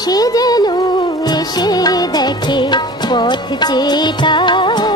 चीता